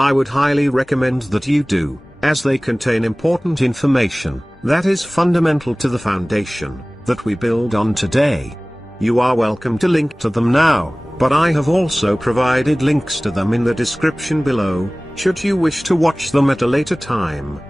I would highly recommend that you do, as they contain important information, that is fundamental to the foundation, that we build on today. You are welcome to link to them now, but I have also provided links to them in the description below, should you wish to watch them at a later time.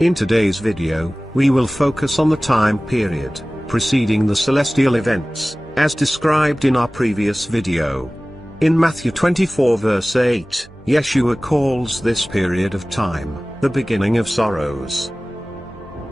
In today's video, we will focus on the time period, preceding the celestial events, as described in our previous video. In Matthew 24 verse 8, Yeshua calls this period of time, the beginning of sorrows.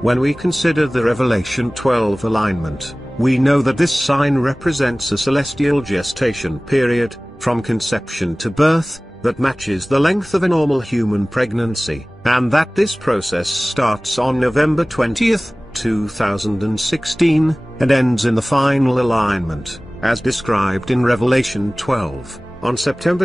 When we consider the Revelation 12 alignment, we know that this sign represents a celestial gestation period, from conception to birth, that matches the length of a normal human pregnancy, and that this process starts on November 20, 2016, and ends in the final alignment, as described in Revelation 12, on September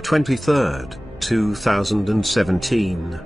23, 2017.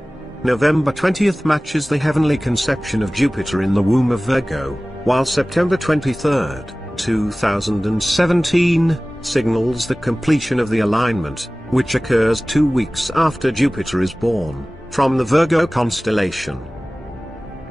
November 20th matches the heavenly conception of Jupiter in the womb of Virgo, while September 23, 2017, signals the completion of the alignment, which occurs two weeks after Jupiter is born, from the Virgo constellation.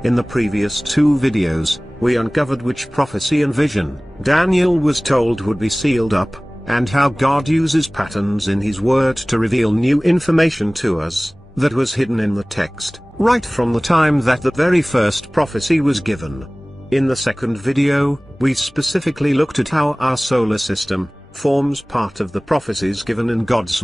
In the previous two videos, we uncovered which prophecy and vision Daniel was told would be sealed up, and how God uses patterns in His Word to reveal new information to us, that was hidden in the text, right from the time that the very first prophecy was given. In the second video, we specifically looked at how our solar system, forms part of the prophecies given in God's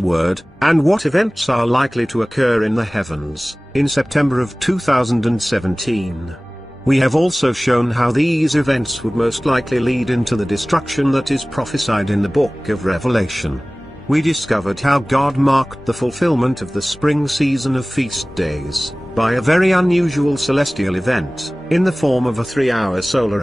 Word, and what events are likely to occur in the heavens, in September of 2017. We have also shown how these events would most likely lead into the destruction that is prophesied in the book of Revelation. We discovered how God marked the fulfillment of the spring season of feast days, by a very unusual celestial event, in the form of a three-hour solar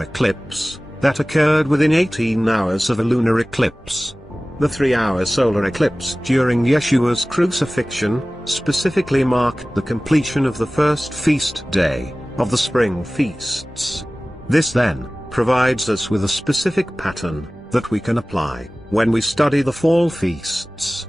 eclipse, that occurred within 18 hours of a lunar eclipse. The three-hour solar eclipse during Yeshua's crucifixion, specifically marked the completion of the first feast day, of the spring feasts. This then, provides us with a specific pattern, that we can apply, when we study the fall feasts.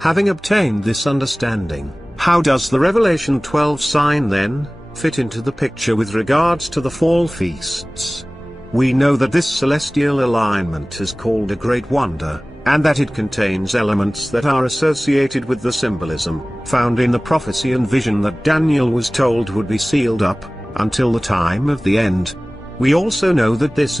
Having obtained this understanding, how does the Revelation 12 sign then, fit into the picture with regards to the fall feasts? We know that this celestial alignment is called a great wonder, and that it contains elements that are associated with the symbolism, found in the prophecy and vision that Daniel was told would be sealed up, until the time of the end. We also know that this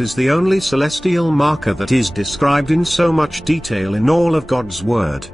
is the only celestial marker that is described in so much detail in all of God's Word.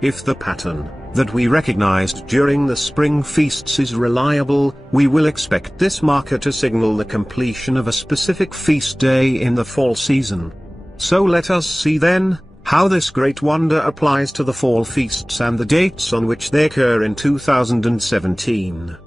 If the pattern, that we recognized during the spring feasts is reliable, we will expect this marker to signal the completion of a specific feast day in the fall season. So let us see then, how this great wonder applies to the fall feasts and the dates on which they occur in 2017.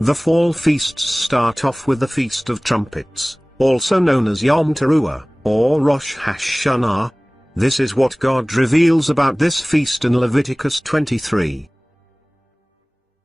The fall feasts start off with the Feast of Trumpets, also known as Yom Teruah, or Rosh Hashanah. This is what God reveals about this feast in Leviticus 23.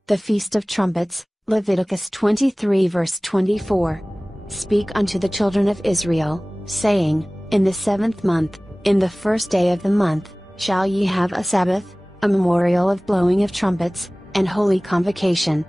The Feast of Trumpets, Leviticus 23 verse 24. Speak unto the children of Israel, saying, In the seventh month, in the first day of the month, shall ye have a Sabbath, a memorial of blowing of trumpets, and holy convocation.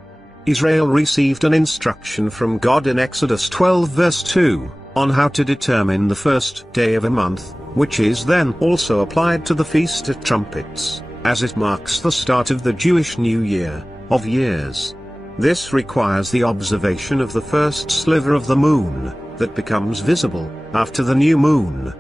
Israel received an instruction from God in Exodus 12 verse 2, on how to determine the first day of a month, which is then also applied to the Feast of Trumpets, as it marks the start of the Jewish New Year, of years. This requires the observation of the first sliver of the moon, that becomes visible, after the new moon.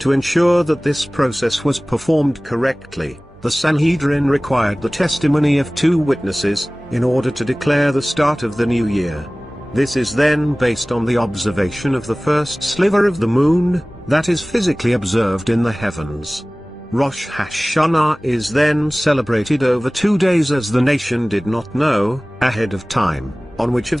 To ensure that this process was performed correctly, the Sanhedrin required the testimony of two witnesses, in order to declare the start of the new year. This is then based on the observation of the first sliver of the moon, that is physically observed in the heavens. Rosh Hashanah is then celebrated over two days as the nation did not know, ahead of time, on which of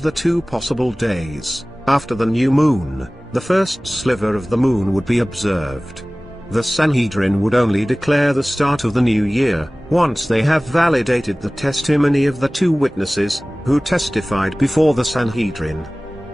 the two possible days, after the new moon, the first sliver of the moon would be observed. The Sanhedrin would only declare the start of the new year, once they have validated the testimony of the two witnesses, who testified before the Sanhedrin.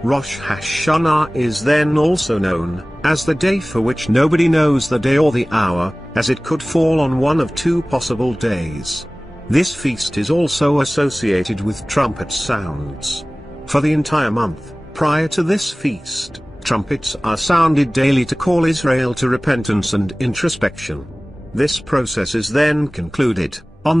Rosh Hashanah is then also known, as the day for which nobody knows the day or the hour, as it could fall on one of two possible days. This feast is also associated with trumpet sounds. For the entire month, prior to this feast, trumpets are sounded daily to call Israel to repentance and introspection. This process is then concluded, on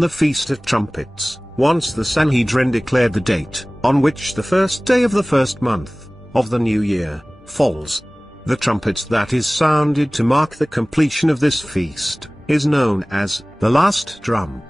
the Feast of Trumpets, once the Sanhedrin declared the date, on which the first day of the first month, of the new year, falls. The trumpet that is sounded to mark the completion of this feast, is known as, the last trump.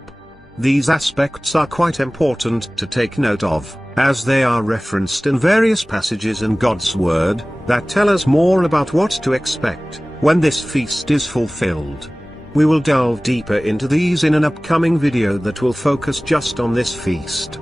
These aspects are quite important to take note of, as they are referenced in various passages in God's Word, that tell us more about what to expect, when this feast is fulfilled. We will delve deeper into these in an upcoming video that will focus just on this feast.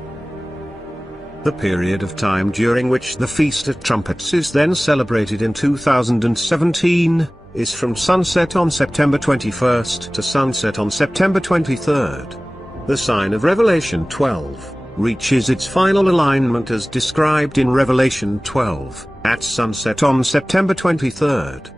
The period of time during which the Feast of Trumpets is then celebrated in 2017, is from sunset on September 21st to sunset on September 23rd. The sign of Revelation 12 reaches its final alignment as described in Revelation 12, at sunset on September 23rd.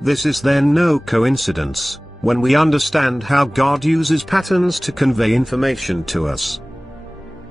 This is then no coincidence, when we understand how God uses patterns to convey information to us.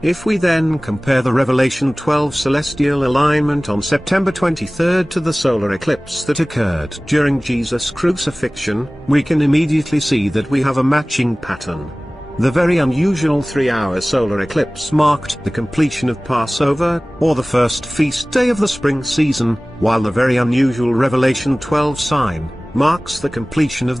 If we then compare the Revelation 12 celestial alignment on September 23 to the solar eclipse that occurred during Jesus' crucifixion, we can immediately see that we have a matching pattern. The very unusual three-hour solar eclipse marked the completion of Passover, or the first feast day of the spring season, while the very unusual Revelation 12 sign marks the completion of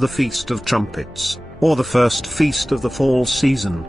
the Feast of Trumpets, or the first feast of the fall season.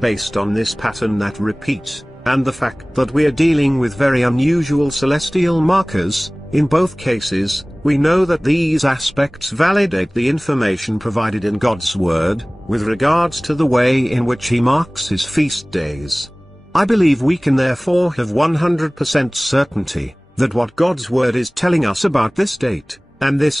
Based on this pattern that repeat, and the fact that we are dealing with very unusual celestial markers, in both cases, we know that these aspects validate the information provided in God's Word, with regards to the way in which He marks His feast days. I believe we can therefore have 100% certainty, that what God's Word is telling us about this date, and this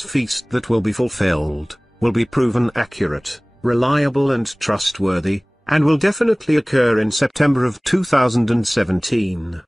feast that will be fulfilled, will be proven accurate, reliable and trustworthy, and will definitely occur in September of 2017.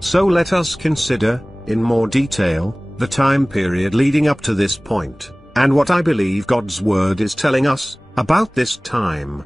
So let us consider, in more detail, the time period leading up to this point, and what I believe God's Word is telling us, about this time.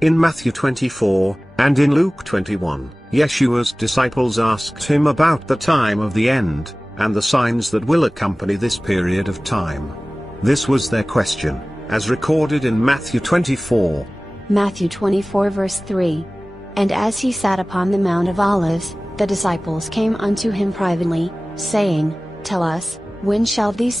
In Matthew 24, and in Luke 21, Yeshua's disciples asked him about the time of the end, and the signs that will accompany this period of time. This was their question, as recorded in Matthew 24. Matthew 24 verse 3. And as he sat upon the Mount of Olives, the disciples came unto him privately, saying, Tell us, when shall these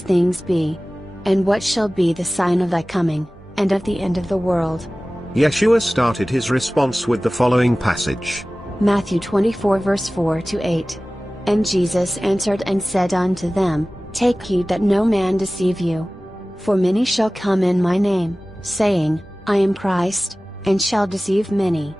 things be? And what shall be the sign of thy coming, and of the end of the world? Yeshua started his response with the following passage. Matthew 24 verse 4 to 8. And Jesus answered and said unto them, Take heed that no man deceive you. For many shall come in my name, saying, I am Christ, and shall deceive many.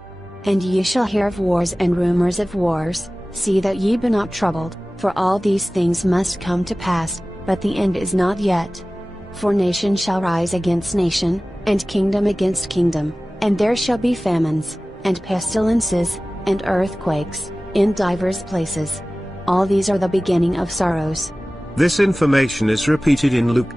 And ye shall hear of wars and rumors of wars, see that ye be not troubled, for all these things must come to pass, but the end is not yet. For nation shall rise against nation, and kingdom against kingdom, and there shall be famines, and pestilences, and earthquakes, in divers places. All these are the beginning of sorrows. This information is repeated in Luke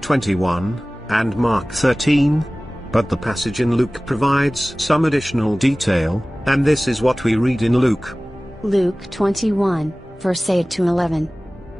21, and Mark 13, but the passage in Luke provides some additional detail, and this is what we read in Luke. Luke 21, verse 8 to 11.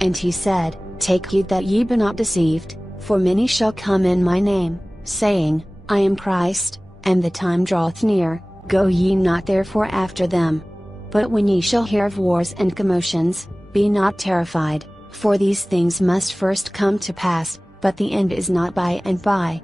And he said, Take heed that ye be not deceived, for many shall come in my name, saying, I am Christ, and the time draweth near, go ye not therefore after them. But when ye shall hear of wars and commotions, be not terrified, for these things must first come to pass, but the end is not by and by.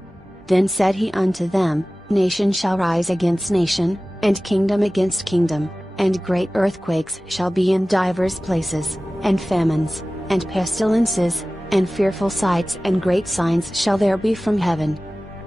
Then said he unto them, Nation shall rise against nation, and kingdom against kingdom, and great earthquakes shall be in divers places, and famines, and pestilences, and fearful sights and great signs shall there be from heaven.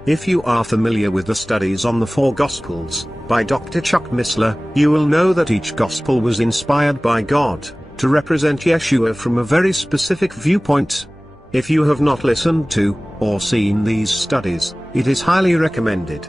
If you are familiar with the studies on the four Gospels, by Dr. Chuck Missler, you will know that each Gospel was inspired by God, to represent Yeshua from a very specific viewpoint. If you have not listened to, or seen these studies, it is highly recommended.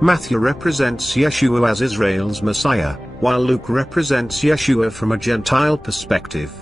Matthew represents Yeshua as Israel's Messiah, while Luke represents Yeshua from a Gentile perspective.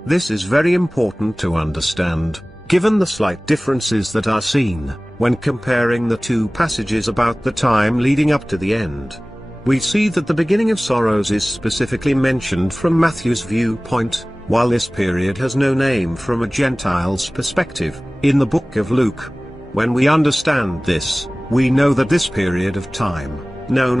This is very important to understand, given the slight differences that are seen, when comparing the two passages about the time leading up to the end. We see that the beginning of sorrows is specifically mentioned from Matthew's viewpoint, while this period has no name from a Gentile's perspective, in the book of Luke. When we understand this, we know that this period of time, known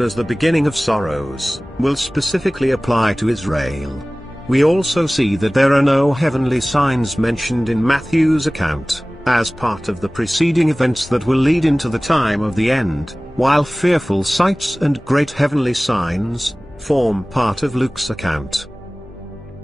as the beginning of sorrows, will specifically apply to Israel. We also see that there are no heavenly signs mentioned in Matthew's account, as part of the preceding events that will lead into the time of the end, while fearful sights and great heavenly signs, form part of Luke's account.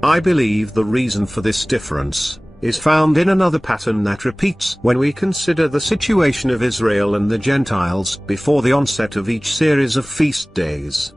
I believe the reason for this difference is found in another pattern that repeats when we consider the situation of Israel and the Gentiles before the onset of each series of feast days.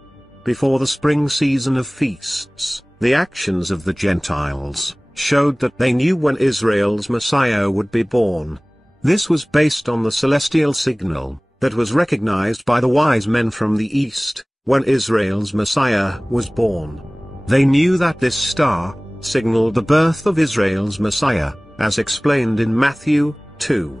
Before the spring season of feasts, the actions of the Gentiles showed that they knew when Israel's Messiah would be born. This was based on the celestial signal that was recognized by the wise men from the east when Israel's Messiah was born. They knew that this star signaled the birth of Israel's Messiah, as explained in Matthew 2.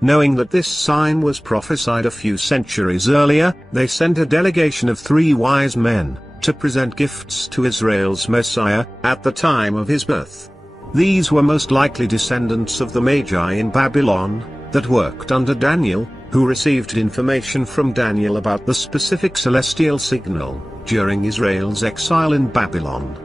Knowing that this sign was prophesied a few centuries earlier, they sent a delegation of three wise men, to present gifts to Israel's Messiah, at the time of his birth. These were most likely descendants of the Magi in Babylon, that worked under Daniel, who received information from Daniel about the specific celestial signal, during Israel's exile in Babylon.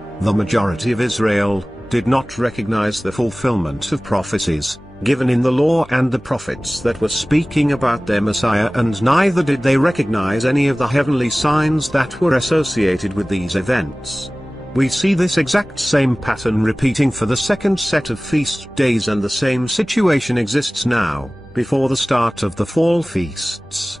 The majority of Israel did not recognize the fulfillment of prophecies given in the law and the prophets that were speaking about their Messiah and neither did they recognize any of the heavenly signs that were associated with these events. We see this exact same pattern repeating for the second set of feast days and the same situation exists now, before the start of the fall feasts.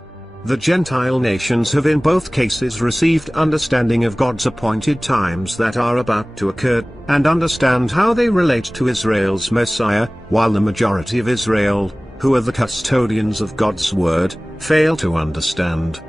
The Gentile nations have in both cases received understanding of God's appointed times that are about to occur, and understand how they relate to Israel's Messiah, while the majority of Israel, who are the custodians of God's word, fail to understand.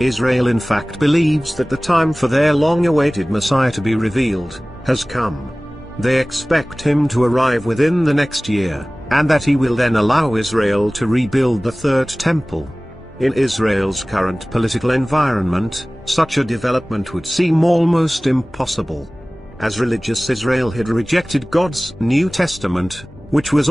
Israel in fact believes that the time for their long-awaited Messiah to be revealed, has come. They expect him to arrive within the next year, and that he will then allow Israel to rebuild the third temple. In Israel's current political environment, such a development would seem almost impossible. As religious Israel had rejected God's New Testament, which was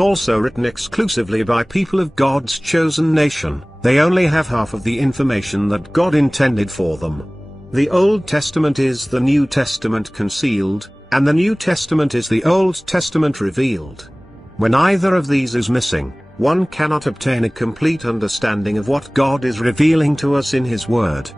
also written exclusively by people of God's chosen nation, they only have half of the information that God intended for them. The Old Testament is the New Testament concealed, and the New Testament is the Old Testament revealed. When either of these is missing, one cannot obtain a complete understanding of what God is revealing to us in His Word.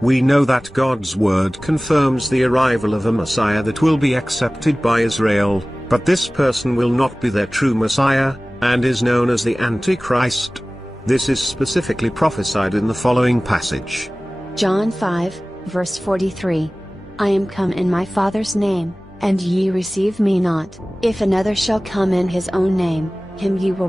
We know that God's Word confirms the arrival of a Messiah that will be accepted by Israel, but this person will not be their true Messiah, and is known as the Antichrist. This is specifically prophesied in the following passage. John 5, verse 43. I am come in my Father's name, and ye receive me not, if another shall come in his own name, him you will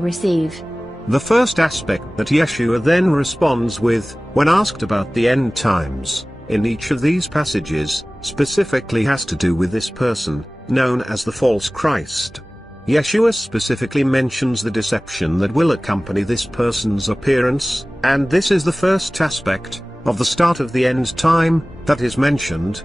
receive. The first aspect that Yeshua then responds with, when asked about the end times, in each of these passages, specifically has to do with this person, known as the false Christ. Yeshua specifically mentions the deception that will accompany this person's appearance, and this is the first aspect, of the start of the end time, that is mentioned.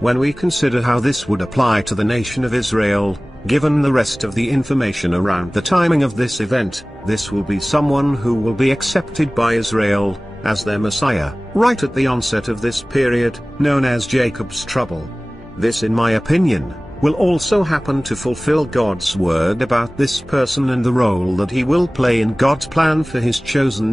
When we consider how this would apply to the nation of Israel, Given the rest of the information around the timing of this event, this will be someone who will be accepted by Israel, as their Messiah, right at the onset of this period, known as Jacob's trouble. This in my opinion, will also happen to fulfill God's word about this person and the role that he will play in God's plan for his chosen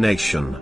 nation.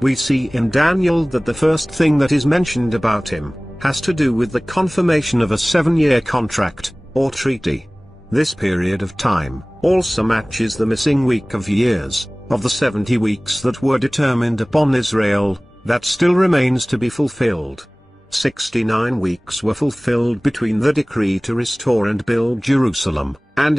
We see in Daniel that the first thing that is mentioned about him, has to do with the confirmation of a seven-year contract, or treaty. This period of time also matches the missing week of years, of the 70 weeks that were determined upon Israel, that still remains to be fulfilled. 69 weeks were fulfilled between the decree to restore and build Jerusalem, and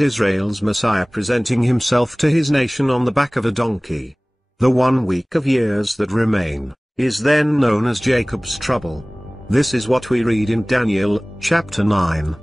Israel's Messiah presenting himself to his nation on the back of a donkey. The one week of years that remain, is then known as Jacob's trouble. This is what we read in Daniel, chapter 9.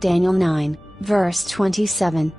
Daniel 9, verse 27.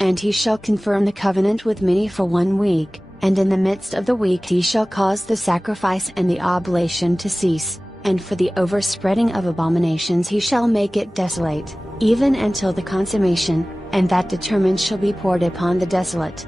And he shall confirm the covenant with many for one week, and in the midst of the week he shall cause the sacrifice and the oblation to cease, and for the overspreading of abominations he shall make it desolate, even until the consummation, and that determined shall be poured upon the desolate.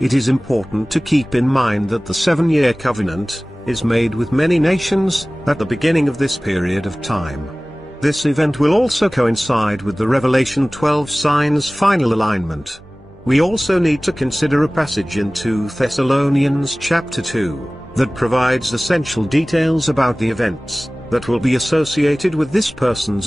It is important to keep in mind that the seven-year covenant, is made with many nations, at the beginning of this period of time. This event will also coincide with the Revelation 12 signs final alignment. We also need to consider a passage in 2 Thessalonians chapter 2, that provides essential details about the events, that will be associated with this person's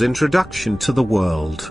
introduction to the world.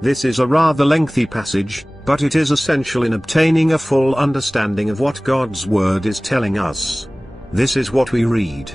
This is a rather lengthy passage, but it is essential in obtaining a full understanding of what God's Word is telling us. This is what we read.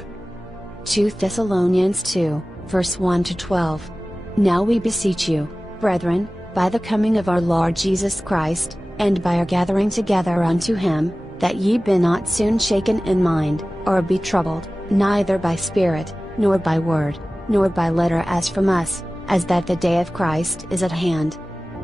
2 Thessalonians 2, verse 1 to 12. Now we beseech you, brethren, by the coming of our Lord Jesus Christ, and by our gathering together unto him, that ye be not soon shaken in mind, or be troubled, neither by spirit, nor by word, nor by letter as from us, as that the day of Christ is at hand.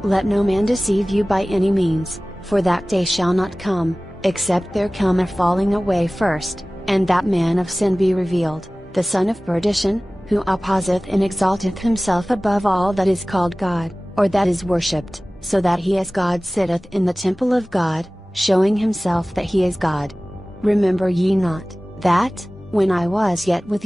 Let no man deceive you by any means, for that day shall not come, except there come a falling away first, and that man of sin be revealed, the son of perdition, who opposeth and exalteth himself above all that is called God, or that is worshipped, so that he as God sitteth in the temple of God, showing himself that he is God. Remember ye not, that, when I was yet with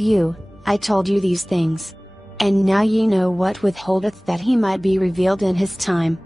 you, I told you these things. And now ye know what withholdeth that he might be revealed in his time.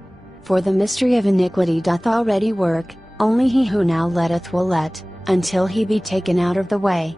For the mystery of iniquity doth already work, only he who now letteth will let, until he be taken out of the way.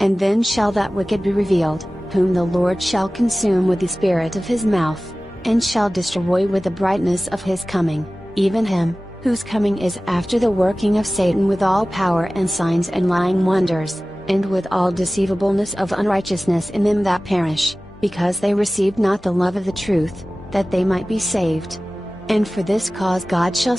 And then shall that wicked be revealed, whom the Lord shall consume with the spirit of his mouth, and shall destroy with the brightness of his coming, even him, whose coming is after the working of Satan with all power and signs and lying wonders, and with all deceivableness of unrighteousness in them that perish because they received not the love of the truth, that they might be saved. And for this cause God shall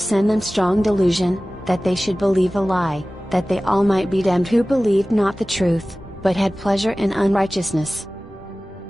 send them strong delusion, that they should believe a lie, that they all might be damned who believed not the truth, but had pleasure in unrighteousness.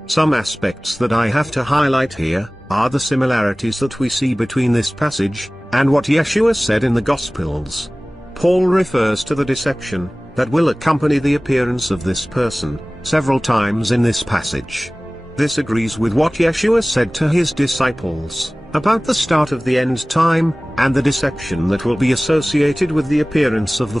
Some aspects that I have to highlight here, are the similarities that we see between this passage, and what Yeshua said in the Gospels. Paul refers to the deception, that will accompany the appearance of this person, several times in this passage. This agrees with what Yeshua said to his disciples, about the start of the end time, and the deception that will be associated with the appearance of the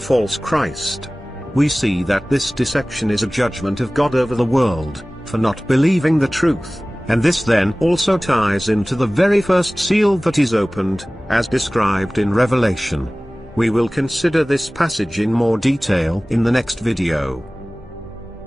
false Christ. We see that this deception is a judgment of God over the world, for not believing the truth, and this then also ties into the very first seal that is opened, as described in Revelation. We will consider this passage in more detail in the next video.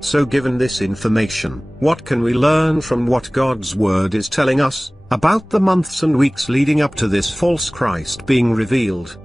So given this information, what can we learn from what God's Word is telling us, about the months and weeks leading up to this false Christ being revealed?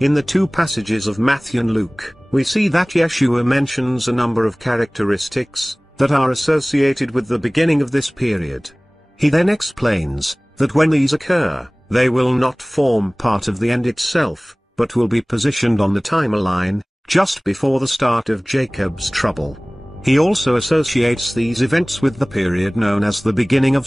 In the two passages of Matthew and Luke, we see that Yeshua mentions a number of characteristics, that are associated with the beginning of this period. He then explains, that when these occur, they will not form part of the end itself, but will be positioned on the timeline, just before the start of Jacob's trouble. He also associates these events with the period known as the beginning of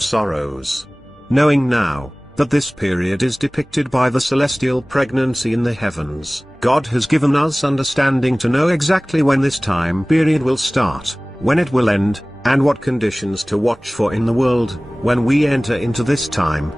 sorrows. Knowing now, that this period is depicted by the celestial pregnancy in the heavens, God has given us understanding to know exactly when this time period will start, when it will end, and what conditions to watch for in the world, when we enter into this time.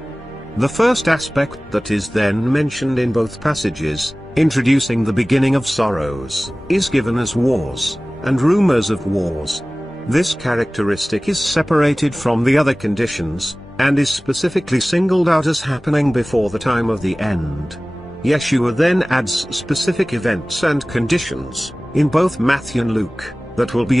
The first aspect that is then mentioned in both passages, introducing the beginning of sorrows, is given as wars and rumors of wars. This characteristic is separated from the other conditions, and is specifically singled out as happening before the time of the end. Yeshua then adds specific events and conditions, in both Matthew and Luke, that will be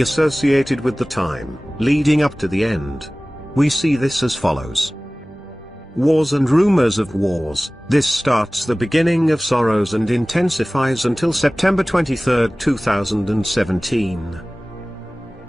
associated with the time, leading up to the end. We see this as follows. Wars and rumors of wars, this starts the beginning of sorrows and intensifies until September 23, 2017.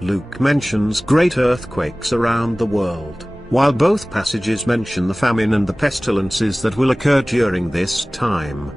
Luke mentions great earthquakes around the world, while both passages mention the famine and the pestilences that will occur during this time.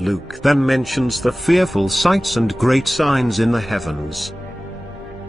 Luke then mentions the fearful sights and great signs in the heavens.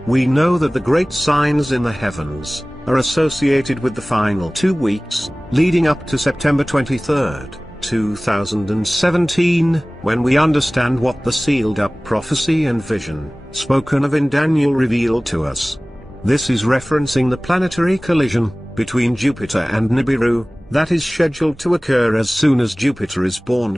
We know that the great signs in the heavens, are associated with the final two weeks, leading up to September 23, 2017, when we understand what the sealed up prophecy and vision, spoken of in Daniel revealed to us. This is referencing the planetary collision, between Jupiter and Nibiru, that is scheduled to occur as soon as Jupiter is born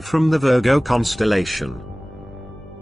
from the Virgo constellation.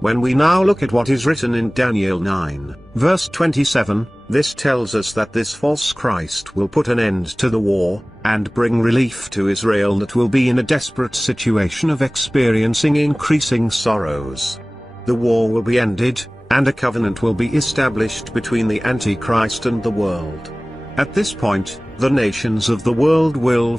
When we now look at what is written in Daniel 9, verse 27, this tells us that this false Christ will put an end to the war, and bring relief to Israel that will be in a desperate situation of experiencing increasing sorrows. The war will be ended, and a covenant will be established between the Antichrist and the world. At this point, the nations of the world will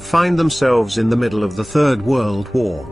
find themselves in the middle of the Third World War.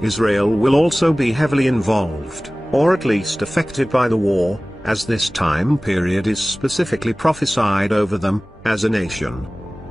Israel will also be heavily involved, or at least affected by the war, as this time period is specifically prophesied over them, as a nation.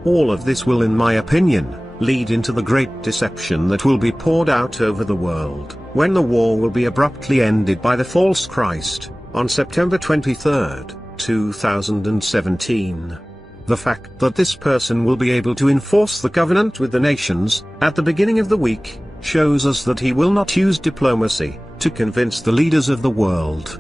All of this will in my opinion, lead into the great deception that will be poured out over the world, when the war will be abruptly ended by the false Christ, on September 23, 2017. The fact that this person will be able to enforce the covenant with the nations, at the beginning of the week, shows us that he will not use diplomacy, to convince the leaders of the world,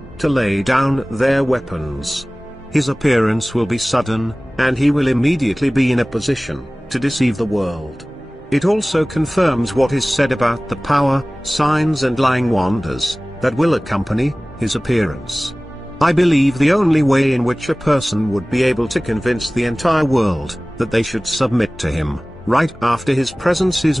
to lay down their weapons. His appearance will be sudden, and he will immediately be in a position, to deceive the world. It also confirms what is said about the power, signs and lying wonders, that will accompany, his appearance. I believe the only way in which a person would be able to convince the entire world, that they should submit to him, right after his presence is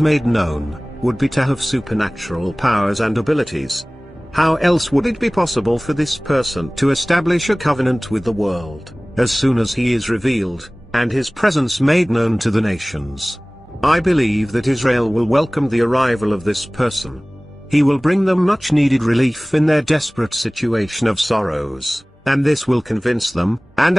made known, would be to have supernatural powers and abilities. How else would it be possible for this person to establish a covenant with the world, as soon as he is revealed, and his presence made known to the nations? I believe that Israel will welcome the arrival of this person. He will bring them much needed relief in their desperate situation of sorrows, and this will convince them, and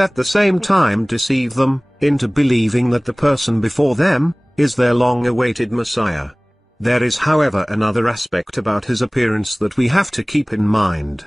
at the same time deceive them, into believing that the person before them, is their long-awaited Messiah. There is however another aspect about his appearance that we have to keep in mind.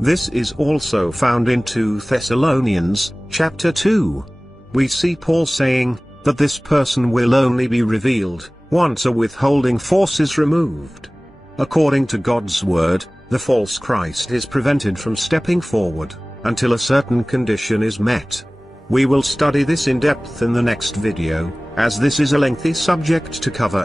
This is also found in 2 Thessalonians, chapter 2. We see Paul saying, that this person will only be revealed, once a withholding force is removed. According to God's word, the false Christ is prevented from stepping forward, until a certain condition is met. We will study this in depth in the next video, as this is a lengthy subject to cover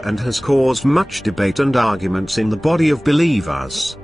and has caused much debate and arguments in the body of believers.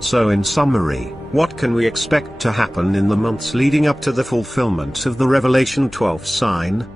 So in summary, what can we expect to happen in the months leading up to the fulfillment of the Revelation 12 sign?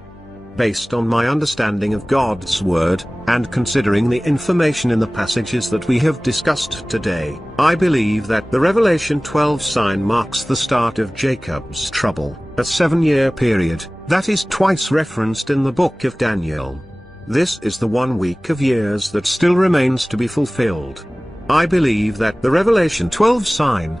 based on my understanding of God's Word, and considering the information in the passages that we have discussed today, I believe that the Revelation 12 sign marks the start of Jacob's trouble, a seven-year period, that is twice referenced in the book of Daniel. This is the one week of years that still remains to be fulfilled. I believe that the Revelation 12 sign,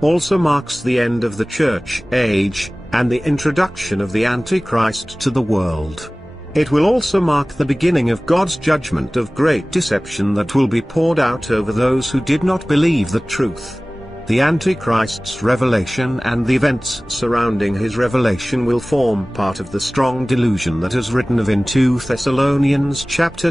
also marks the end of the church age, and the introduction of the Antichrist to the world. It will also mark the beginning of God's judgment of great deception that will be poured out over those who did not believe the truth. The Antichrist's revelation and the events surrounding his revelation will form part of the strong delusion that is written of in 2 Thessalonians chapter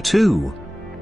2.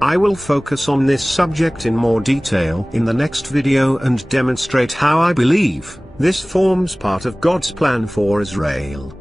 I will focus on this subject in more detail in the next video and demonstrate how I believe this forms part of God's plan for Israel.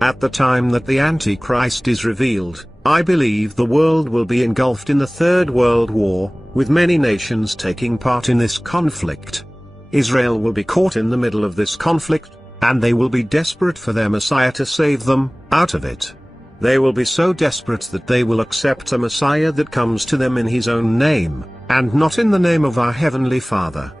At the time that the Antichrist is revealed, I believe the world will be engulfed in the Third World War, with many nations taking part in this conflict. Israel will be caught in the middle of this conflict, and they will be desperate for their Messiah to save them out of it. They will be so desperate that they will accept a Messiah that comes to them in his own name, and not in the name of our Heavenly Father.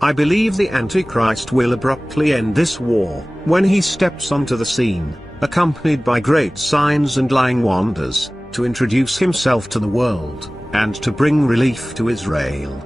I believe the Antichrist will abruptly end this war, when he steps onto the scene accompanied by great signs and lying wonders, to introduce himself to the world, and to bring relief to Israel.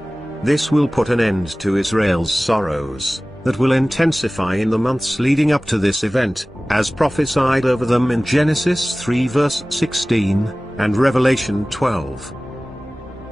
This will put an end to Israel's sorrows, that will intensify in the months leading up to this event, as prophesied over them in Genesis 3 verse 16, and Revelation 12.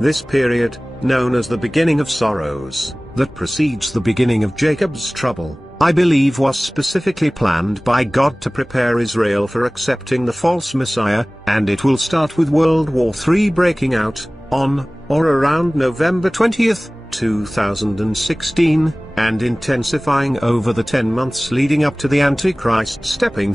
This period, known as the beginning of sorrows, that precedes the beginning of Jacob's trouble, I believe was specifically planned by God to prepare Israel for accepting the false Messiah, and it will start with World War III breaking out, on, or around November 20th, 2016, and intensifying over the 10 months leading up to the Antichrist stepping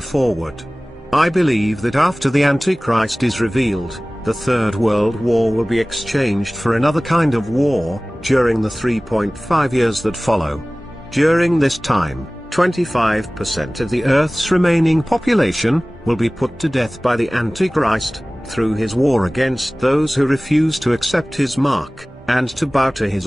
forward. I believe that after the Antichrist is revealed, the Third World War will be exchanged for another kind of war, during the 3.5 years that follow. During this time, 25% of the Earth's remaining population, will be put to death by the Antichrist, through his war against those who refuse to accept his mark, and to bow to his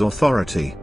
authority.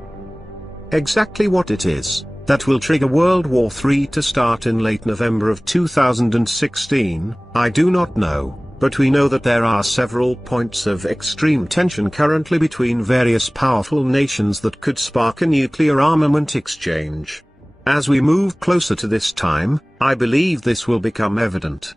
Exactly what it is, that will trigger World War III to start in late November of 2016, I do not know, but we know that there are several points of extreme tension currently between various powerful nations that could spark a nuclear armament exchange. As we move closer to this time, I believe this will become evident.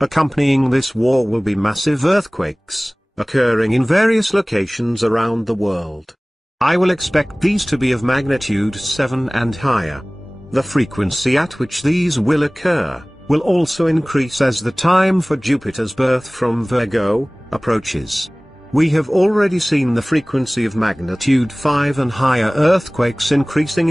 Accompanying this war will be massive earthquakes, occurring in various locations around the world. I will expect these to be of magnitude 7 and higher. The frequency at which these will occur, will also increase as the time for Jupiter's birth from Virgo, approaches. We have already seen the frequency of magnitude 5 and higher earthquakes increasing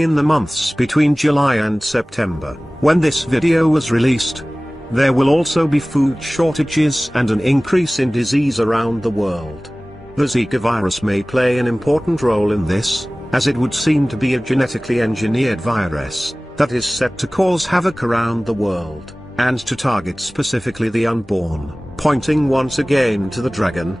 in the months between July and September, when this video was released. There will also be food shortages and an increase in disease around the world. The Zika virus may play an important role in this, as it would seem to be a genetically engineered virus, that is set to cause havoc around the world, and to target specifically the unborn, pointing once again to the dragon,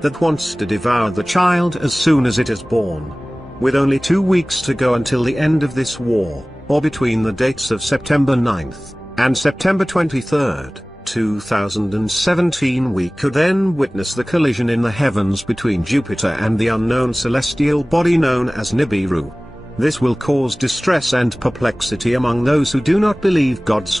that wants to devour the child as soon as it is born. With only two weeks to go until the end of this war, or between the dates of September 9th, and September 23, 2017 we could then witness the collision in the heavens between Jupiter and the unknown celestial body known as Nibiru. This will cause distress and perplexity among those who do not believe God's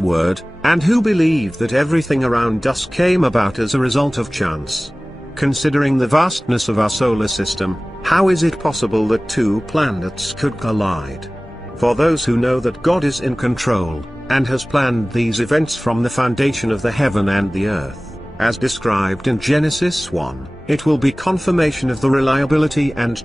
word, and who believe that everything around us came about as a result of chance. Considering the vastness of our solar system, how is it possible that two planets could collide? For those who know that God is in control, and has planned these events from the foundation of the heaven and the earth, as described in Genesis 1, it will be confirmation of the reliability and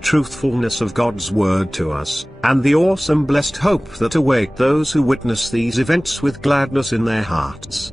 truthfulness of God's word to us, and the awesome blessed hope that await those who witness these events with gladness in their hearts.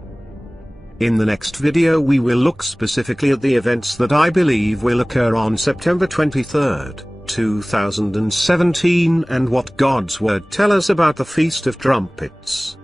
In the next video we will look specifically at the events that I believe will occur on September 23, 2017 and what God's Word tell us about the Feast of Trumpets.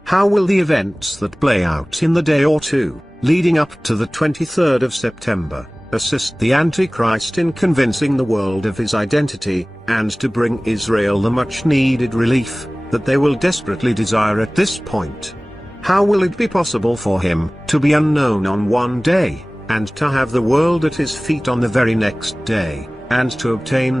How will the events that play out in the day or two, leading up to the 23rd of September, assist the Antichrist in convincing the world of his identity, and to bring Israel the much needed relief, that they will desperately desire at this point? How will it be possible for him, to be unknown on one day, and to have the world at his feet on the very next day, and to obtain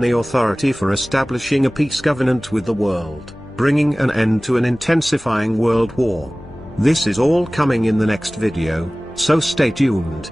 the authority for establishing a peace covenant with the world? Bringing an end to an intensifying world war. This is all coming in the next video, so stay tuned.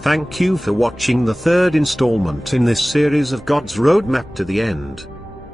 Thank you for watching the third installment in this series of God's Roadmap to the End.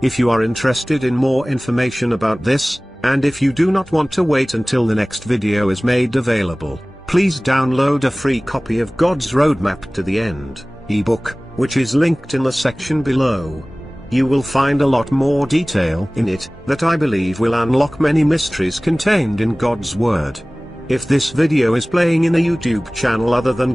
If you are interested in more information about this, and if you do not want to wait until the next video is made available, please download a free copy of God's Roadmap to the End, ebook, which is linked in the section below. You will find a lot more detail in it, that I believe will unlock many mysteries contained in God's Word. If this video is playing in a YouTube channel other than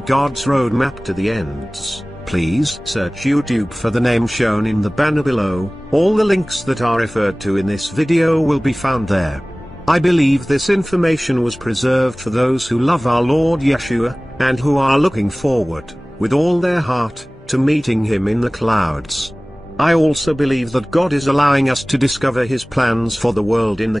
God's Roadmap to the Ends, please search YouTube for the name shown in the banner below, all the links that are referred to in this video will be found there. I believe this information was preserved for those who love our Lord Yeshua, and who are looking forward, with all their heart, to meeting him in the clouds. I also believe that God is allowing us to discover His plans for the world in the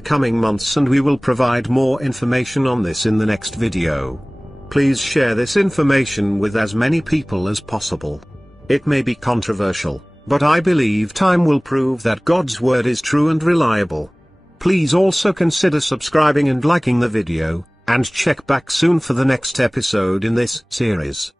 coming months and we will provide more information on this in the next video. Please share this information with as many people as possible. It may be controversial, but I believe time will prove that God's word is true and reliable. Please also consider subscribing and liking the video, and check back soon for the next episode in this series.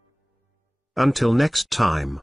Until next time.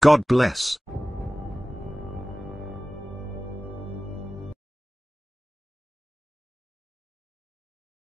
God bless.